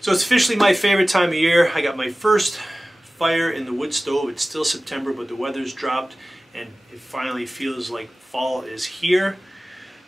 So it's officially my favorite time of year. I got my first fire in the wood stove. It's still September, but the weather's dropped and it finally feels like fall is here.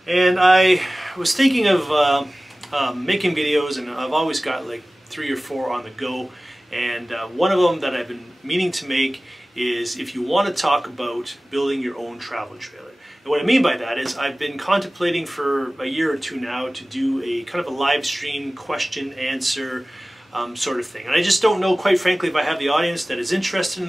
And I was thinking of uh, uh, making videos and I've always got like three or four on the go. And uh, one of them that I've been meaning to make is if you want to talk about building your own travel trailer. And what I mean by that is I've been contemplating for a year or two now to do a kind of a live stream question answer um, sort of thing. And I just don't know, quite frankly, if I have the audience that is interested in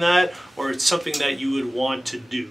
that or it's something that you would want to do.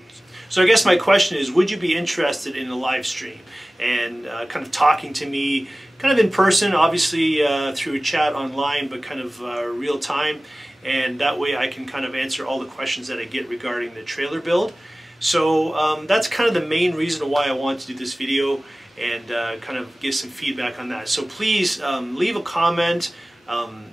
So I guess my question is, would you be interested in a live stream and uh, kind of talking to me, kind of in person, obviously uh, through chat online, but kind of uh, real time. And that way I can kind of answer all the questions that I get regarding the trailer build. So um, that's kind of the main reason why I want to do this video and uh, kind of give some feedback on that. So please um, leave a comment. Um,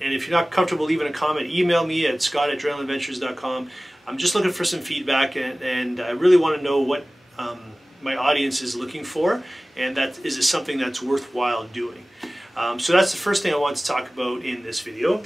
and if you're not comfortable leaving a comment, email me at scott at. I'm just looking for some feedback and, and I really want to know what um, my audience is looking for and that is something that's worthwhile doing. Um, so that's the first thing I want to talk about in this video.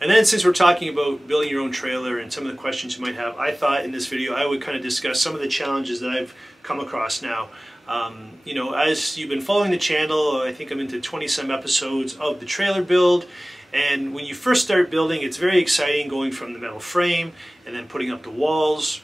And then since we're talking about building your own trailer and some of the questions you might have, I thought in this video I would kind of discuss some of the challenges that I've come across now. Um, you know, as you've been following the channel, I think I'm into 20 some episodes of the trailer build. And when you first start building, it's very exciting going from the metal frame and then putting up the walls.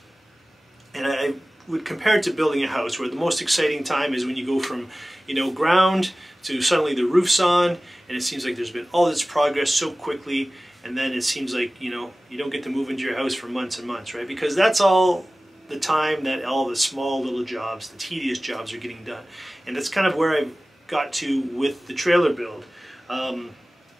And I would compare it to building a house where the most exciting time is when you go from, you know, ground to suddenly the roof's on and it seems like there's been all this progress so quickly and then it seems like you know you don't get to move into your house for months and months right? Because that's all the time that all the small little jobs the tedious jobs are getting done. And that's kind of where I've got to with the trailer build. Um,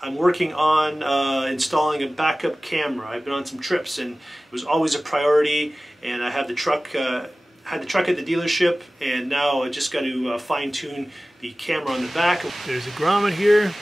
I'm working on uh, installing a backup camera I've been on some trips and it was always a priority and I have the truck uh, had the truck at the dealership and now I just got to uh, fine-tune the camera on the back. There's a grommet here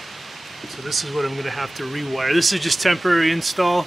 so this is what I'm going to have to rewire. This is just temporary install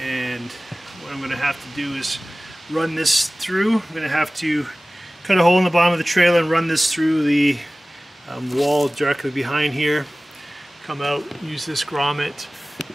and what I'm going to have to do is run this through. I'm going to have to cut a hole in the bottom of the trailer and run this through the um, wall directly behind here. Come out, use this grommet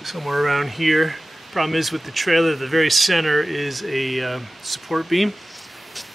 somewhere around here. Problem is with the trailer, the very center is a uh, support beam.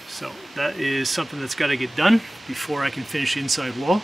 So that is something that's got to get done before I can finish the inside wall.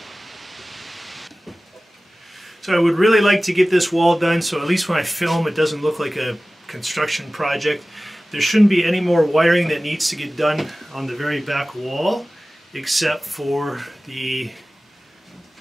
So I would really like to get this wall done so at least when I film it doesn't look like a construction project. There shouldn't be any more wiring that needs to get done on the very back wall except for the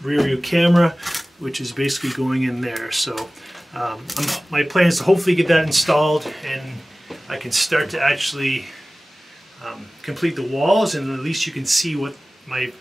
rear view camera which is basically going in there. So um, my plan is to hopefully get that installed and I can start to actually um, complete the walls and at least you can see what my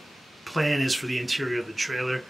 plan is for the interior of the trailer.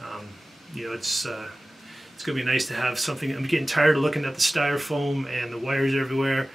Um, you know, it's uh, it's going to be nice to have something. I'm getting tired of looking at the styrofoam and the wires everywhere.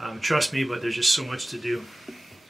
Um, trust me, but there's just so much to do.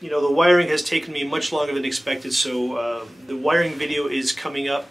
You know, the wiring has taken me much longer than expected, so uh, the wiring video is coming up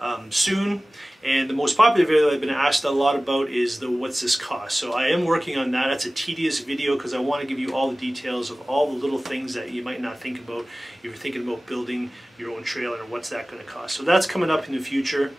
um, soon. And the most popular video I've been asked a lot about is the what's this cost. So I am working on that. That's a tedious video because I want to give you all the details of all the little things that you might not think about if you're thinking about building your own trailer and what's that going to cost. So that's coming up in the future.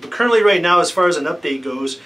But currently right now, as far as an update goes,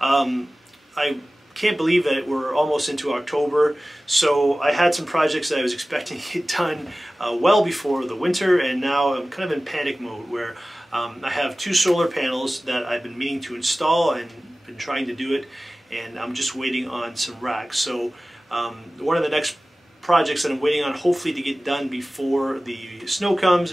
um, I can't believe that we're almost into October. So I had some projects that I was expecting to get done uh, well before the winter, and now I'm kind of in panic mode where um, I have two solar panels that I've been meaning to install and been trying to do it, and I'm just waiting on some racks. So um, one of the next projects that I'm waiting on hopefully to get done before the snow comes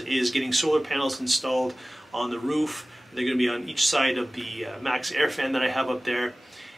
is getting solar panels installed on the roof they're going to be on each side of the uh, Maxxair fan that I have up there.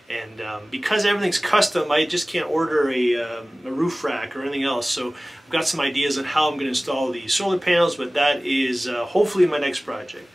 And um, because everything's custom, I just can't order a, um, a, roof rack or anything else. So I've got some ideas on how I'm going to install the solar panels, but that is uh, hopefully my next project.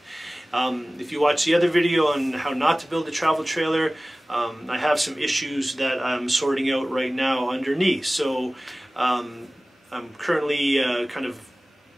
Um, if you watch the other video on how not to build a travel trailer, um, I have some issues that I'm sorting out right now underneath. So um, I'm currently uh, kind of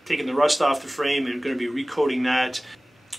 taking the rust off the frame and going to be recoating that.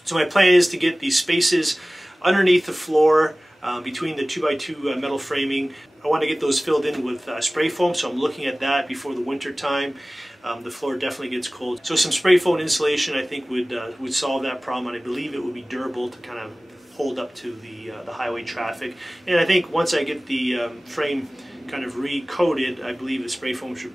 So my plan is to get these spaces underneath the floor uh, between the 2x2 uh, metal framing I want to get those filled in with uh, spray foam, so I'm looking at that before the winter time. Um, the floor definitely gets cold. So some spray foam insulation I think would uh, would solve that problem and I believe it would be durable to kind of hold up to the, uh, the highway traffic. And I think once I get the um, frame kind of recoated, I believe the spray foam should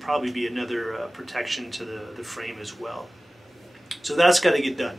probably be another uh, protection to the, the frame as well. So that's got to get done.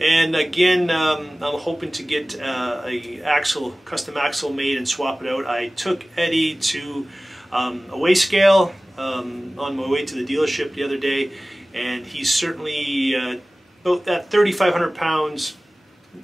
And again, um, I'm hoping to get uh, a axle, custom axle made and swap it out. I took Eddie to um, a weigh scale um, on my way to the dealership the other day, and he's certainly uh, about that 3,500 pounds,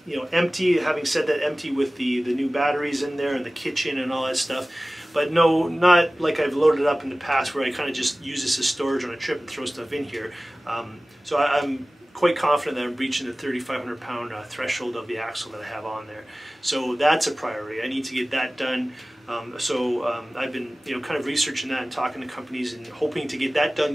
you know, empty. Having said that, empty with the the new batteries in there and the kitchen and all that stuff. But no, not like I've loaded up in the past where I kind of just use this as storage on a trip and throw stuff in here. Um, so I, I'm quite confident that I'm reaching the 3,500 pound uh, threshold of the axle that I have on there. So that's a priority. I need to get that done. Um, so um, I've been, you know, kind of researching that and talking to companies and hoping to get that done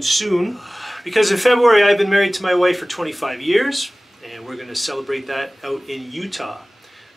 soon. Because in February I've been married to my wife for 25 years, and we're going to celebrate that out in Utah.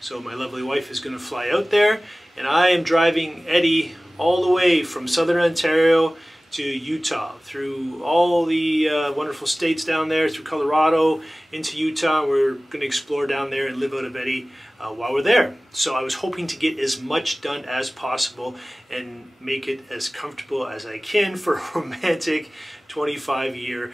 So my lovely wife is going to fly out there, and I am driving Eddie all the way from Southern Ontario to Utah, through all the uh, wonderful states down there, through Colorado, into Utah. We're going to explore down there and live out of Eddie uh, while we're there. So I was hoping to get as much done as possible and make it as comfortable as I can for a romantic 25 year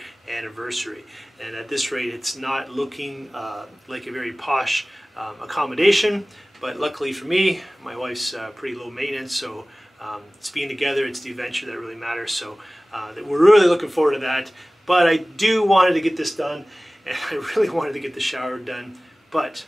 anniversary. And at this rate, it's not looking uh, like a very posh um, accommodation, but luckily for me, my wife's uh, pretty low maintenance, so um, it's being together, it's the adventure that really matters. So uh, we're really looking forward to that. But I do wanted to get this done, and I really wanted to get the shower done. But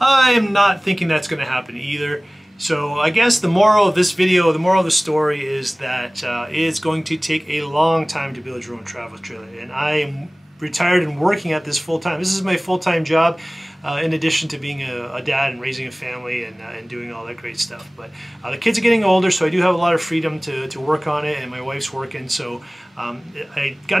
I am not thinking that's going to happen either. So I guess the moral of this video, the moral of the story is that uh, it's going to take a long time to build your own travel trailer. And I am retired and working at this full time. This is my full-time job uh, in addition to being a, a, dad and raising a family and, uh, and doing all that great stuff. But uh, the kids are getting older, so I do have a lot of freedom to, to work on it, and my wife's working, so um, I got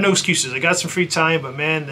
no excuses. I got some free time, but man,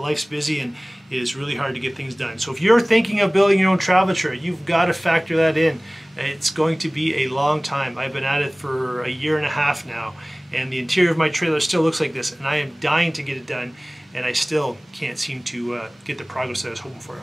life's busy and it is really hard to get things done. So if you're thinking of building your own travel trailer, you've got to factor that in. It's going to be a long time. I've been at it for a year and a half now, and the interior of my trailer still looks like this, and I am dying to get it done and I still can't seem to uh, get the progress that I was hoping for.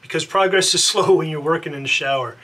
Because progress is slow when you're working in the shower.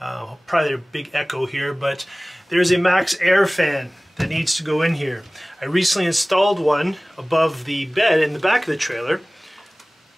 Uh, probably a big echo here, but there's a Maxxair fan that needs to go in here. I recently installed one above the bed in the back of the trailer.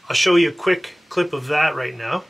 I'll show you a quick clip of that right now.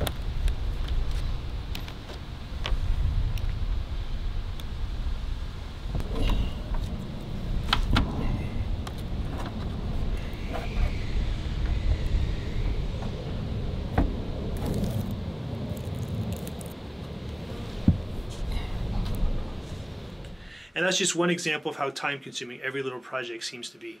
And that's just one example of how time consuming every little project seems to be.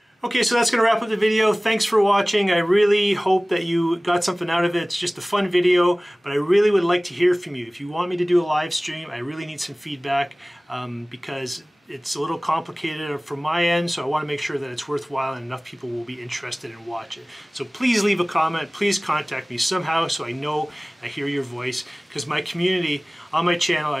Okay, so that's going to wrap up the video. Thanks for watching. I really hope that you got something out of it. It's just a fun video, but I really would like to hear from you. If you want me to do a live stream, I really need some feedback um, because it's a little complicated from my end, so I want to make sure that it's worthwhile and enough people will be interested and watch it. So please leave a comment, please contact me somehow so I know I hear your voice, because my community on my channel I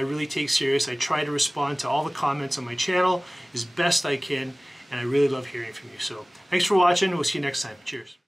really take serious. I try to respond to all the comments on my channel as best I can, and I really love hearing from you. So thanks for watching, we'll see you next time. Cheers.